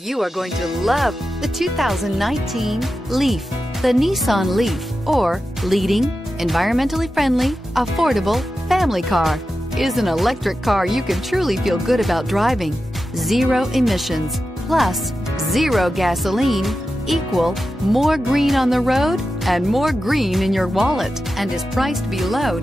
You are going to love the 2019 Leaf. The Nissan Leaf, or leading, environmentally friendly, affordable family car, is an electric car you can truly feel good about driving. Zero emissions, plus zero gasoline equal more green on the road and more green in your wallet and is priced below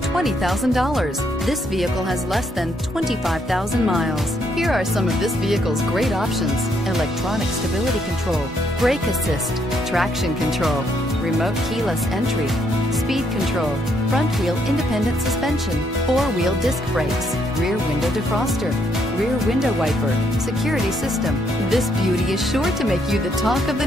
$20,000. This vehicle has less than 25,000 miles. Here are some of this vehicle's great options. Electronic stability control, brake assist, traction control, remote keyless entry, speed control, front wheel independent suspension, four wheel disc brakes, rear window defroster, rear window wiper, security system. This beauty is sure to make you the talk of the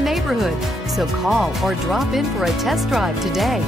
neighborhood. So call or drop in for a test drive today.